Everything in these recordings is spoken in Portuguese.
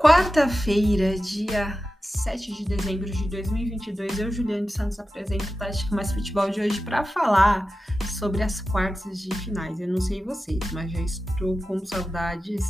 Quarta-feira, dia 7 de dezembro de 2022, eu, Juliane Santos, apresento o Tática Mais Futebol de hoje para falar sobre as quartas de finais. Eu não sei vocês, mas já estou com saudades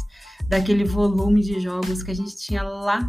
daquele volume de jogos que a gente tinha lá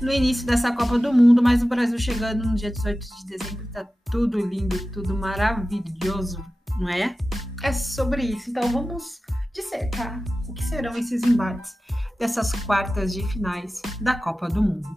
no início dessa Copa do Mundo, mas o Brasil chegando no dia 18 de dezembro, tá tudo lindo, tudo maravilhoso, não é? É sobre isso. Então vamos dissecar o que serão esses embates dessas quartas de finais da Copa do Mundo.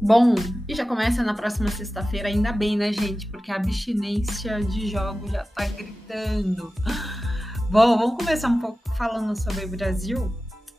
Bom, e já começa na próxima sexta-feira, ainda bem, né, gente? Porque a abstinência de jogos já tá gritando. Bom, vamos começar um pouco falando sobre Brasil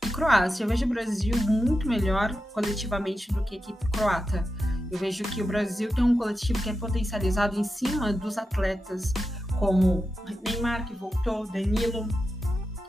e Croácia. Eu vejo o Brasil muito melhor coletivamente do que a equipe croata. Eu vejo que o Brasil tem um coletivo que é potencializado em cima dos atletas, como Neymar, que voltou, Danilo,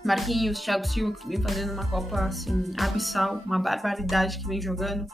Marquinhos, Thiago Silva, que vem fazendo uma Copa assim, abissal, uma barbaridade que vem jogando.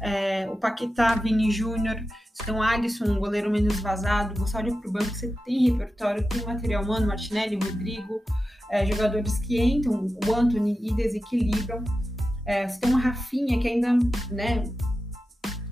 É, o Paquetá, Vini Júnior, você tem o Alisson, um goleiro menos vazado. Você olha para o banco, você tem repertório, tem material humano, Martinelli, Rodrigo, é, jogadores que entram, o Anthony e desequilibram. É, você tem uma Rafinha que ainda né,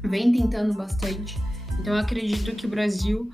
vem tentando bastante. Então eu acredito que o Brasil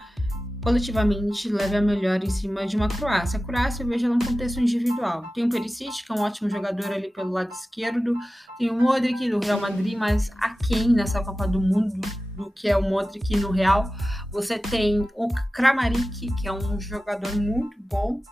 coletivamente leve a melhor em cima de uma Croácia. A Croácia eu vejo ela num contexto individual. Tem o Perisic, que é um ótimo jogador ali pelo lado esquerdo, tem o Modric do Real Madrid, mas aquém nessa Copa do Mundo do que é o Modric no Real. Você tem o Kramaric, que é um jogador muito bom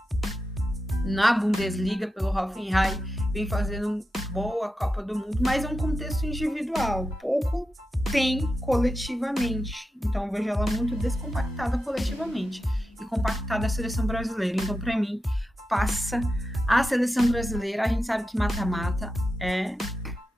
na Bundesliga pelo Hoffenheim, vem fazendo boa Copa do Mundo, mas é um contexto individual. Pouco tem coletivamente. Então vejo ela muito descompactada coletivamente e compactada a seleção brasileira. Então para mim passa a seleção brasileira. A gente sabe que mata-mata é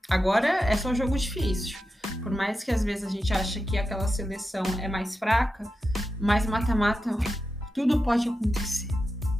agora é só jogo difícil. Por mais que às vezes a gente acha que aquela seleção é mais fraca, mas mata-mata tudo pode acontecer.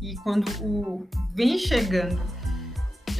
E quando o vem chegando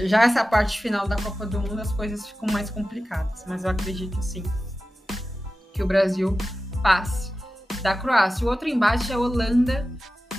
já essa parte final da Copa do Mundo, as coisas ficam mais complicadas. Mas eu acredito sim que o Brasil passe da Croácia. O outro embate é Holanda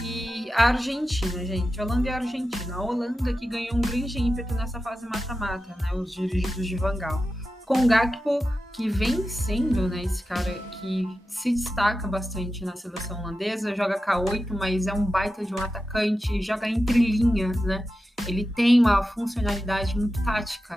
e a Argentina, gente. Holanda e a Argentina. A Holanda que ganhou um grande ímpeto nessa fase mata-mata, né? Os dirigidos de Vangal. Com Gakpo, que vem sendo né, esse cara que se destaca bastante na seleção holandesa, joga K8, mas é um baita de um atacante, joga entre linhas, né? Ele tem uma funcionalidade muito tática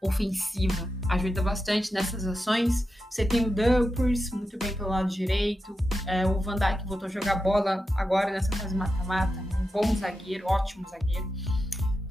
ofensiva, ajuda bastante nessas ações. Você tem o Dumpers, muito bem pelo lado direito, é, o Van Dijk voltou a jogar bola agora nessa fase mata-mata, um bom zagueiro, ótimo zagueiro.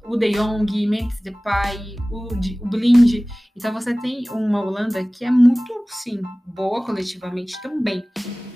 O De Jong, Memphis Depay, o, o Blind. Então você tem uma Holanda que é muito, sim, boa coletivamente também.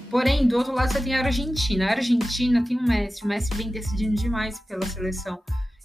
Porém, do outro lado você tem a Argentina. A Argentina tem o Messi. O Messi vem decidindo demais pela seleção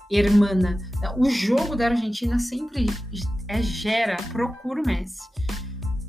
hermana. O jogo da Argentina sempre é, gera, procura o Messi.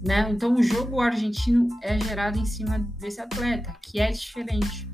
Né? Então o jogo argentino é gerado em cima desse atleta, que é diferente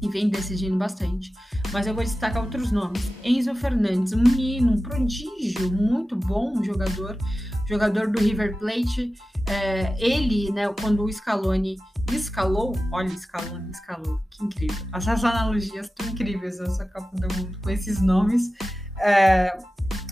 e vem decidindo bastante. Mas eu vou destacar outros nomes. Enzo Fernandes, um menino, um prodígio, muito bom jogador, jogador do River Plate. É, ele, né, quando o Scaloni escalou, olha, Scaloni escalou, que incrível. Essas analogias estão incríveis essa Copa do Mundo com esses nomes. É,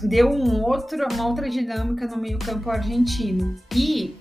deu um outro, uma outra dinâmica no meio-campo argentino e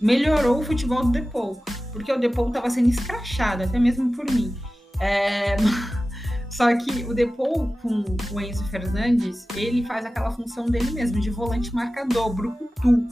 melhorou o futebol do Depou, porque o Depou estava sendo escrachado, até mesmo por mim. É, só que o Depou com o Enzo Fernandes, ele faz aquela função dele mesmo, de volante marcador, brucutu,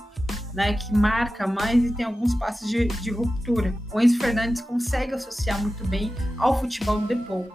né, que marca mais e tem alguns passos de, de ruptura. O Enzo Fernandes consegue associar muito bem ao futebol do Depou.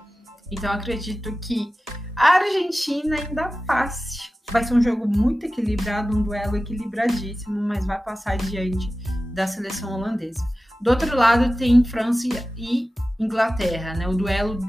Então acredito que a Argentina ainda passe Vai ser um jogo muito equilibrado, um duelo equilibradíssimo, mas vai passar diante da seleção holandesa. Do outro lado tem França e Inglaterra, né? O duelo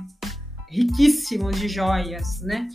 riquíssimo de joias, né?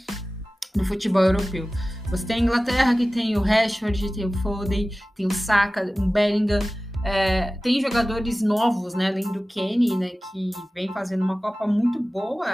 Do futebol europeu. Você tem a Inglaterra que tem o Rashford, tem o Foden, tem o Saka, o Bellingham, é, tem jogadores novos, né, além do Kenny, né, que vem fazendo uma Copa muito boa,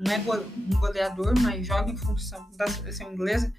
não é um goleador, mas joga em função da seleção inglesa.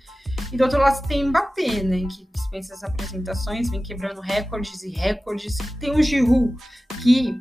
E do outro lado tem Mbappé, né, que dispensa as apresentações, vem quebrando recordes e recordes. Tem o Giroud, que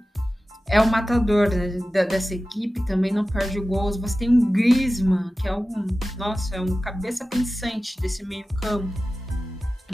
é o matador né, dessa equipe, também não perde gols. Você tem o Griezmann, que é um, nossa, é um cabeça pensante desse meio campo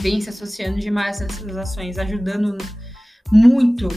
vem se associando demais nessas ações, ajudando muito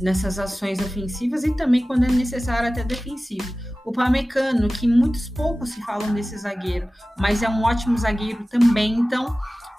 nessas ações ofensivas e também quando é necessário até defensivo. O Pamecano, que muitos poucos se falam desse zagueiro, mas é um ótimo zagueiro também. Então,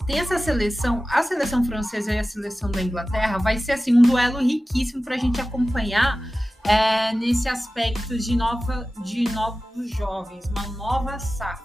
tem essa seleção, a seleção francesa e a seleção da Inglaterra vai ser assim um duelo riquíssimo para a gente acompanhar é, nesse aspecto de nova, de novos jovens, uma nova safra.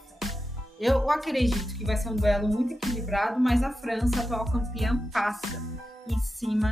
Eu acredito que vai ser um duelo muito equilibrado, mas a França, atual campeã, passa em cima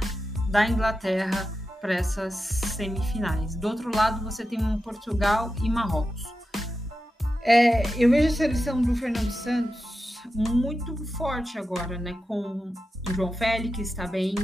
da Inglaterra para essas semifinais. Do outro lado, você tem um Portugal e Marrocos. É, eu vejo a seleção do Fernando Santos muito forte agora, né? Com o João Félix está bem,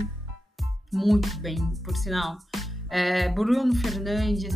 muito bem, por sinal. É, Bruno Fernandes,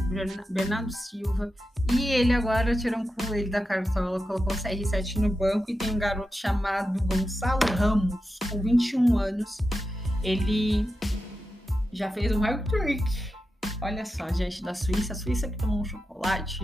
Bernardo Silva, e ele agora tirou um ele da cartola, colocou o CR7 no banco e tem um garoto chamado Gonçalo Ramos, com 21 anos. Ele já fez um hat-trick. Olha só, diante da Suíça. A Suíça que tomou um chocolate.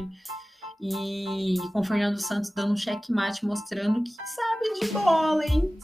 E com o Fernando Santos dando um checkmate, mostrando que sabe de bola, hein?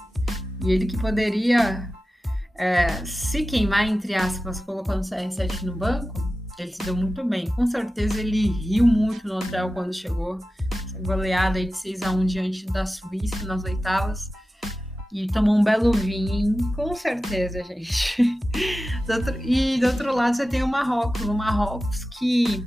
E ele que poderia é, se queimar, entre aspas, colocando o CR7 no banco, ele se deu muito bem. Com certeza ele riu muito no hotel quando chegou. Essa goleada aí de 6 a 1 diante da Suíça nas oitavas e tomou um belo vinho, com certeza, gente. e do outro lado você tem o Marrocos, o Marrocos que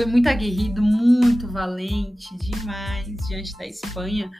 foi muito aguerrido, muito valente, demais diante da Espanha.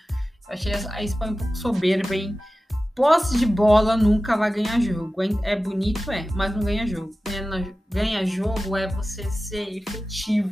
Eu achei a Espanha um pouco soberba, hein? Posse de bola nunca vai ganhar jogo. É bonito, é, mas não ganha jogo. Ganha jogo é você ser efetivo.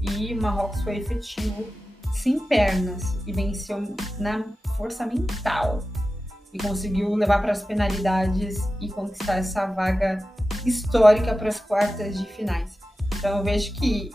E Marrocos foi efetivo sem pernas e venceu na força mental e conseguiu levar para as penalidades e conquistar essa vaga histórica para as quartas de finais. Então eu vejo que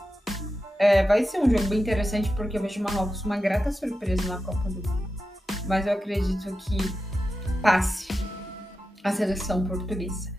é, vai ser um jogo bem interessante porque eu vejo Marrocos uma grata surpresa na Copa do Mundo. Mas eu acredito que passe a seleção portuguesa.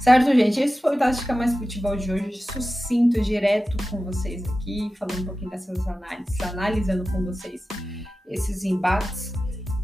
Certo, gente? Esse foi o Tática Mais Futebol de hoje, sucinto, direto com vocês aqui, falando um pouquinho dessas análises, analisando com vocês esses embates.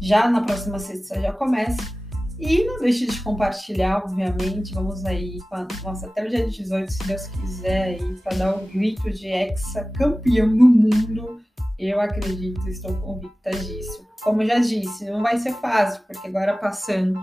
Já na próxima sexta já começa. E não deixe de compartilhar, obviamente. Vamos aí, nossa, até o dia 18, se Deus quiser, aí, para dar o grito de exa campeão no mundo. Eu acredito, estou convicta disso. Como já disse, não vai ser fácil, porque agora passando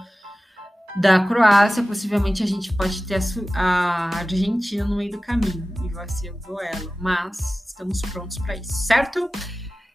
da Croácia, possivelmente a gente pode ter a, a Argentina no meio do caminho e vai ser o duelo, mas estamos prontos para isso, certo?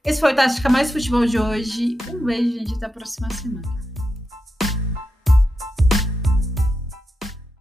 Esse foi o Tática Mais Futebol de hoje. Um beijo, gente, até a próxima semana.